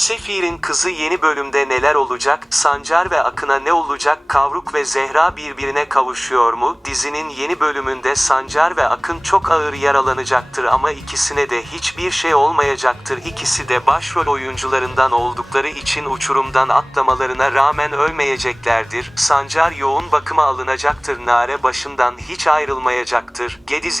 Sefir'in kızı yeni bölümde neler olacak? Sancar ve Akın'a ne olacak? Kavruk ve Zehra birbirine kavuşuyor mu? Dizinin yeni bölümünde Sancar ve Akın çok ağır yaralanacaktır ama ikisine de hiçbir şey olmayacaktır. İkisi de başrol oyuncularından oldukları için uçurumdan atlamalarına rağmen ölmeyeceklerdir. Sancar yoğun bakıma alınacaktır. Nare başından hiç ayrılmayacaktır. Gediz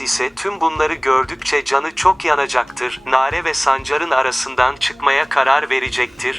ise tüm bunları gördükçe canı çok yanacaktır. Nare ve Sancar'ın arasından çıkmaya karar verecektir.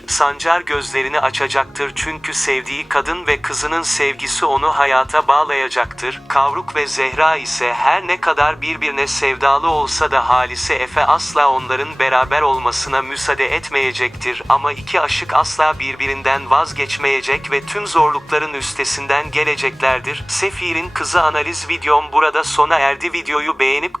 Sancar gözlerini açacaktır çünkü sevdiği kadın ve kızının sevgisi onu hayata bağlayacaktır. Kavruk ve Zehra ise her ne kadar birbirine sevdalı olsa da Halise Efe asla onların beraber olmasına müsaade etmeyecektir. Ama iki aşık asla birbirinden vazgeçmeyecek ve tüm zorlukların üstesinden geleceklerdir. Sefir'in kızı analiz videom burada sona erdi. Videoyu beğenip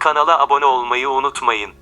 kanala abone olmayı unutmayın.